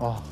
아.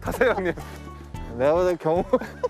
타세요 형님. 내가 볼때 경우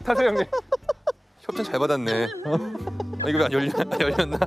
타세요 형님. 협찬 잘 받았네. 아, 이거 왜 안? 안 열렸나?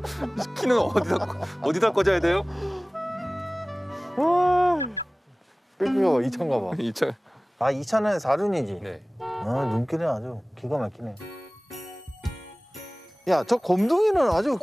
키는 어디다 어디다 꽂아야 돼요? 삐삐가 2천 가봐. 이차. 아 2차는 사륜이지. 네. 아 눈길은 아주 기가 막히네. 야 저 검둥이는 아주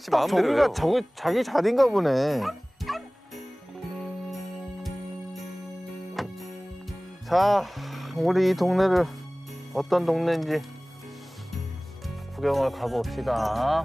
지. 저기가 저기 자기 자리인가 보네. 자 우리 이 동네를 어떤 동네인지 구경을 가봅시다.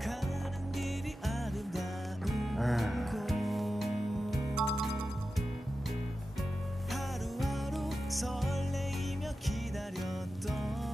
음.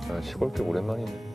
아, 시골길 오랜만이네.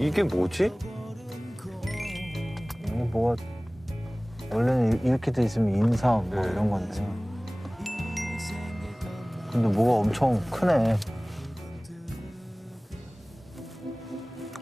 이게 뭐지? 이게 뭐가 원래는 이- 이렇게 돼 있으면 인사 뭐 네. 이런 건데 근데 뭐가 엄청 크네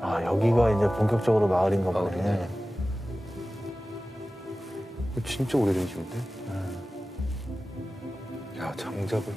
아 여기가 이제 본격적으로 마을인가 보네 마을이네. 이거 진짜 오래된 집인데? 야 장작을.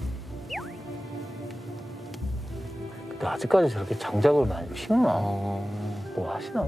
근데 아직까지 저렇게 장작을 많이 피우나 아. 뭐 하시나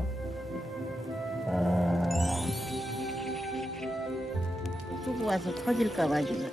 어... 쓰고 와서 터질까 봐 지금.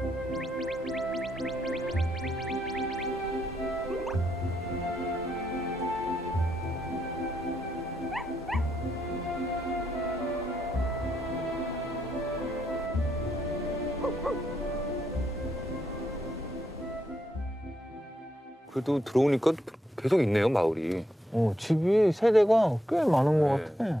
그래도 들어오니까 계속 있네요 마을이. 어, 집이 세대가 꽤 많은 것 네. 같아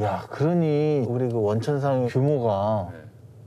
야 그러니 우리 그 원천상 규모가 네.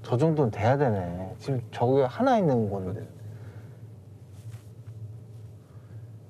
저 정도는 돼야 되네. 지금 저게 하나 있는 건데.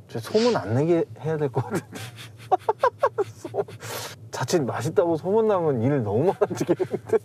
저 소문 안 내게 해야 될 것 같은데. 소- 자칫 맛있다고 소문 나면 일 너무 많아지겠는데.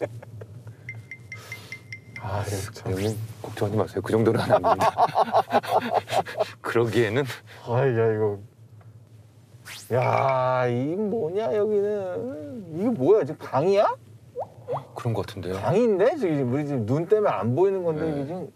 아, 참. 걱정하지 마세요. 그 정도는 안 합니다. 그러기에는 아이, 야, 이거. 야, 이 뭐냐, 여기는. 이게 뭐야, 지금 강이야? 그런 것 같은데요. 강인데? 지금 우리 지금 눈 때문에 안 보이는 건데, 네. 이게 지금.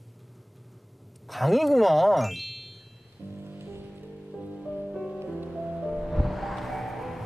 강이구만.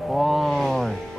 와.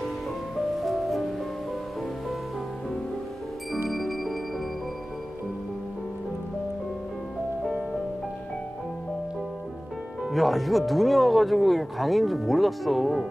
야, 이거 눈이 와가지고 강인지 몰랐어.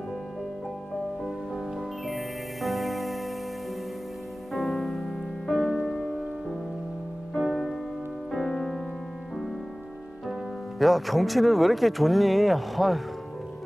야, 경치는 왜 이렇게 좋니? 아휴,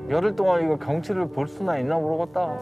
열흘 동안 이거 경치를 볼 수나 있나 모르겠다.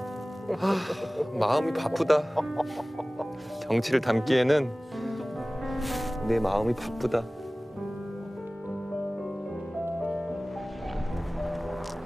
마음이 바쁘다. 정치를 담기에는 내 마음이 바쁘다.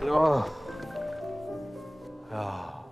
야. 야.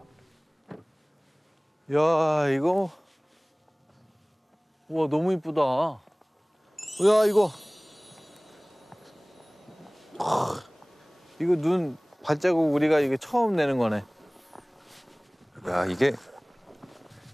야, 이거. 와, 너무 이쁘다. 야, 이거. 하, 이거 눈 발자국 우리가 이게 처음 내는 거네. 야 이게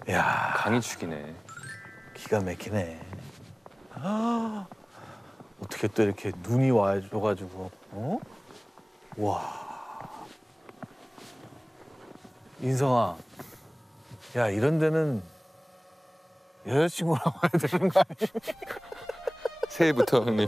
야, 강이 죽이네. 기가 막히네. 아, 어떻게 또 이렇게 눈이 와줘가지고, 어? 와. 인성아, 야, 이런 데는 여자친구랑 와야 되는 거 아니야? 새해부터 형님.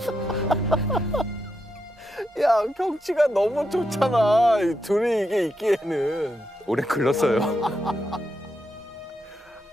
야, 경치가 너무 좋잖아. 이 둘이 이게 있기에는. 오래 글렀어요.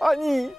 아니,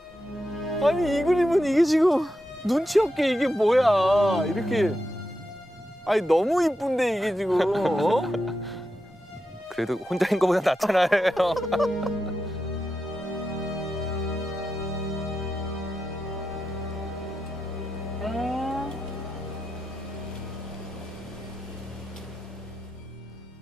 아니, 이 그림은 이게 지금 눈치 없게 이게 뭐야. 이렇게. 아니, 너무 이쁜데 이게 지금. 어? 그래도 혼자인 거보다 낫잖아요. 음.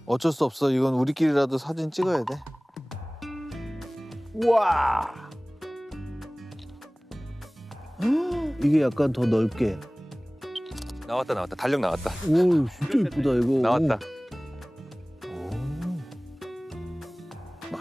어쩔 수 없어. 이건 우리끼리라도 사진 찍어야 돼. 우와. 이게 약간 더 넓게. 나왔다 나왔다. 달력 나왔다. 오, 진짜 이쁘다 이거. 나왔다. 오.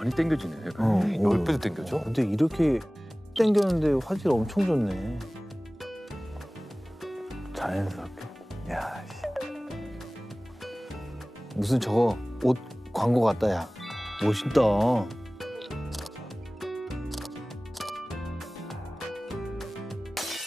많이 땡겨지네 어, 열 어. 배도 땡겨져 근데 이렇게 당겼는데 화질 엄청 좋네. 자연스럽게. 야, 씨. 무슨 저거 옷 광고 같다, 야. 멋있다.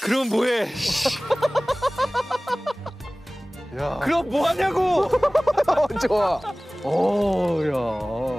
그럼 뭐해 야, 그럼 뭐 하냐고 좋아. 오, 야.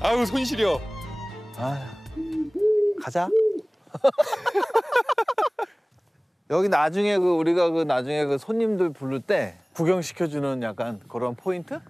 아우 손 시려 아, 가자. 여기 나중에 그 우리가 그 나중에 그 손님들 부를 때 구경시켜주는 약간 그런 포인트?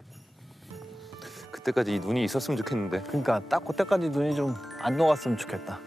그때까지 이 눈이 있었으면 좋겠는데 그러니까 딱 그때까지 눈이 좀 안 녹았으면 좋겠다.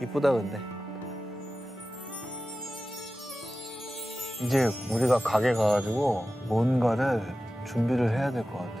이쁘다 근데. 이제 우리가 가게 가가지고 뭔가를 준비를 해야 될 것 같아.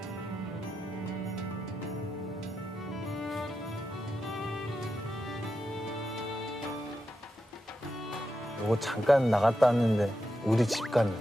요거 잠깐 나갔다 왔는데 우리 집 가는.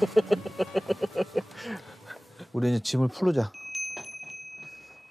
우리 이제 짐을 풀자.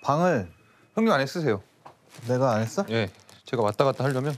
방을 형님 안에 쓰세요 내가 안 했어? 예 제가 왔다 갔다 하려면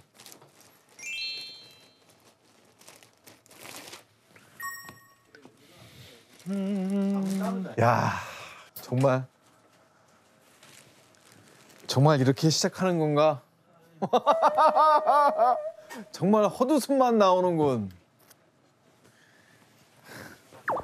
야 정말 정말 이렇게 시작하는 건가? 정말 헛웃음만 나오는군.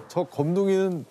저 검둥이는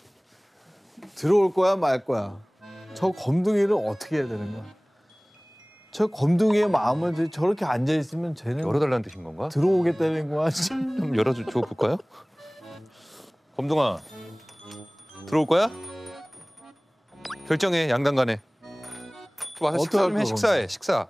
들어올 거야 말 거야. 저 검둥이를 어떻게 해야 되는 거야? 저 검둥이의 마음을 저- 저렇게 앉아 있으면 쟤는 열어달라는 뜻인 건가? 들어오겠다는 거야. 좀 열어줘 줘 볼까요? 검동아 들어올 거야? 결정해 양당 간에 와서 어떻게 식사 할좀해 식사해 식사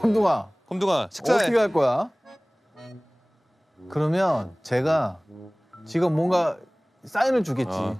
검둥아 검동아 식사해 어떻게 할 거야? 그러면 제가 지금 뭔가 사인을 주겠지. 어.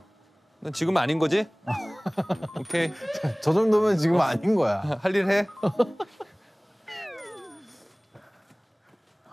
넌 지금 아닌 거지? 오케이 저 정도면 지금 아닌 거야. 할 일 해.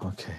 오케이.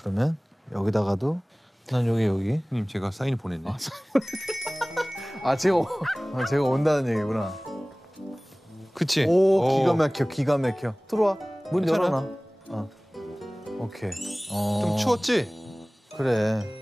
그러면 여기다가도 난 여기 여기. 형님 제가 사인 보냈네. 아 제가 오- 아, 제가 온다는 얘기구나. 그치? 오 어, 기가 막혀 기가 막혀. 들어와 문 괜찮아? 열어놔. 어. 오케이. 어. 좀 추웠지? 그래.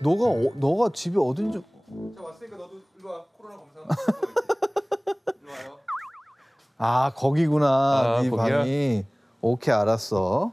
너가 어, 너가 집이 어딘지 자 왔으니까 너도 일로 와 코로나 검사. 일로 와요. 아 거기구나 아, 네 거기야? 방이. 오케이 알았어.